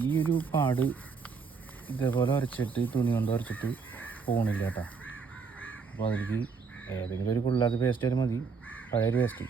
ഈ ഒരു പാട് ഇതേപോലെ വരച്ചിട്ട് തുണി കൊണ്ട് വരച്ചിട്ട് പോകണില്ല കേട്ടോ. അപ്പോൾ അതിലേക്ക് ഏതെങ്കിലും ഒരു കൊള്ളാത്ത പേസ്റ്റ് ആയാലും മതി. പഴയ പേസ്റ്റ്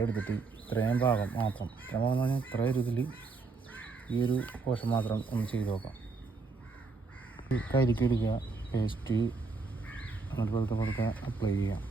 എടുത്തിട്ട് ഇത്രയും ഭാഗം മാത്രം ഇത്രയും ഭാഗം എന്ന് പറഞ്ഞാൽ ഇത്ര ഒരു ഇതിൽ ഈ ഒരു പോഷൻ മാത്രം ഒന്ന് ചെയ്ത് നോക്കാം. കരിക്ക് എടുക്കുക പേസ്റ്റ് അങ്ങനത്തെ പതുക്കെ പതുക്കെ അപ്ലൈ ചെയ്യാം.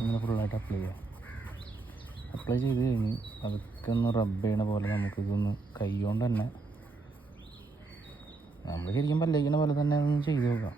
ഇങ്ങനെ ഫുള്ളായിട്ട് അപ്ലൈ ചെയ്യാം. അപ്ലൈ ചെയ്ത് കഴിഞ്ഞ് അതൊക്കെ ഒന്ന് റബ്ബ് ചെയ്യണ പോലെ നമുക്ക് ഇതൊന്ന് കൈ കൊണ്ട് തന്നെ നമ്മൾ ശരിക്കും പല്ലിക്കണ പോലെ തന്നെ ഒന്ന് ചെയ്ത് നോക്കാം.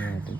കഴിഞ്ഞിട്ട്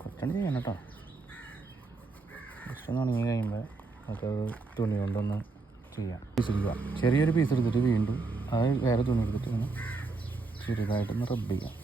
കുറച്ചുകൂടി ചെയ്യണം കേട്ടോ. ഒന്ന് ഉണങ്ങി കഴിയുമ്പോൾ നമുക്കത് തുണി കൊണ്ടൊന്ന് ചെയ്യാം. പീസ് എടുക്കുക. ചെറിയൊരു പീസ് എടുത്തിട്ട് വീണ്ടും അത് വേറെ തുണി എടുത്തിട്ട് ഇങ്ങനെ ചെറുതായിട്ടൊന്ന് റബ്ബ് ചെയ്യാം.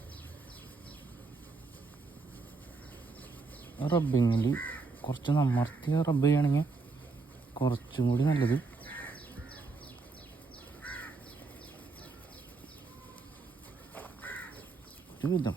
റബ്ബിങ്ങിൽ കുറച്ച് നമർത്തി റബ്ബ് ചെയ്യുകയാണെങ്കിൽ കുറച്ചും കൂടി നല്ലത് ഒരു വിധം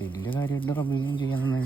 വലിയ കാര്യമായിട്ട് റബ്ബിങ് കഴിഞ്ഞാൽ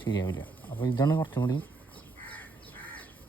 ശരിയാവില്ല. അപ്പോൾ ഇതാണ് കുറച്ചും കൂടി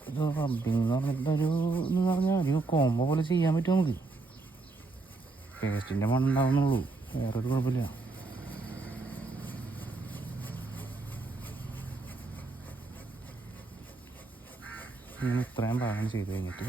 ഇത് റബ്ബിങ് എന്ന് പറഞ്ഞിട്ടൊരു എന്ന് പറഞ്ഞാൽ ഒരു കോംബോ പോലെ ചെയ്യാൻ പറ്റും നമുക്ക്? പേസ്റ്റിന്റെ മണം ഉണ്ടാവുന്നുള്ളൂ. വേറൊരു കുഴപ്പമില്ല. ഇങ്ങനെ ഇത്രയും ഭാഗം ചെയ്ത് കഴിഞ്ഞിട്ട്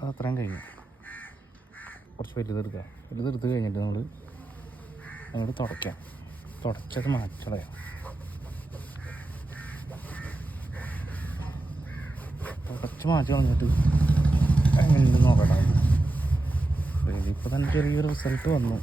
അത് അത്രയും കഴിഞ്ഞു. കുറച്ച് വലുതെടുക്കുക വലുതെടുത്ത് കഴിഞ്ഞിട്ട് നമ്മൾ അങ്ങോട്ട് തുടയ്ക്കാം. തുടച്ചത് മാറ്റളയോ തുടച്ച് മാറ്റി കളഞ്ഞിട്ട് എങ്ങനെയുണ്ട് നോക്കട്ടെ. ഇപ്പൊ തന്നെ ചെറിയൊരു റിസൾട്ട് വന്നു.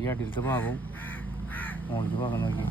ഈ അടിയിലത്തെ ഭാഗവും മുകളിലത്തെ ഭാഗം നോക്കി.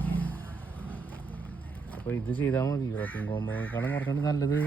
അപ്പോൾ ഇത് ചെയ്താൽ മതി. കോമ്പോ കോമ്പോക്കാളും കുറച്ചുകൂടി നല്ലത്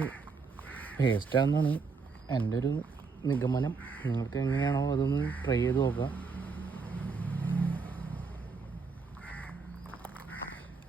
പേസ്റ്റാണെന്നാണ് എന്റെ ഒരു നിഗമനം. നിങ്ങൾക്ക് എങ്ങനെയാണോ അതൊന്ന് ട്രൈ ചെയ്ത് നോക്കുക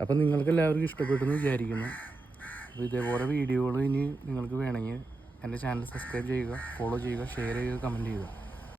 അപ്പം നിങ്ങൾക്ക് എല്ലാവർക്കും ഇഷ്ടപ്പെട്ടെന്ന് വിചാരിക്കുന്നു. അപ്പോൾ ഇതേപോലെ വീഡിയോകൾ ഇനി നിങ്ങൾക്ക് വേണമെങ്കിൽ എന്റെ ചാനൽ സബ്സ്ക്രൈബ് ചെയ്യുക ഫോളോ ചെയ്യുക ഷെയർ ചെയ്യുക കമന്റ് ചെയ്യുക.